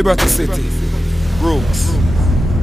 Liberty City, Brooks,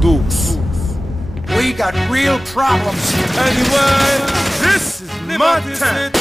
Dukes. We got real problems. here. Anyway, this is my time.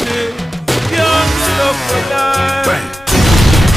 Young stuff alive.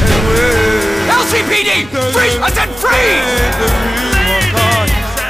Anyway, LCPD! Free! I said free!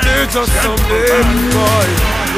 There's just some boy.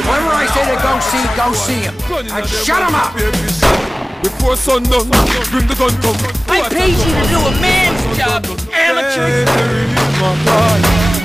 Whoever I say to go see, go see him. And shut him up! Before sundown, bring the gun come. I paid you to do a man's job, amateur.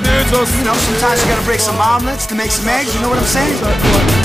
There's just You know, sometimes you gotta break some omelets to make some eggs, you know what I'm saying?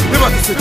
Liberty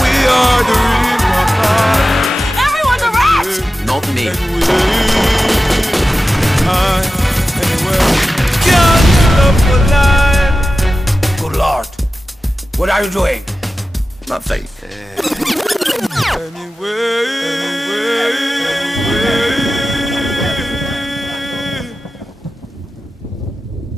We are the real Everyone's a rat! Not me. Good lord. What are you doing? Nothing. Eh. Anyway,